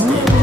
Let's go.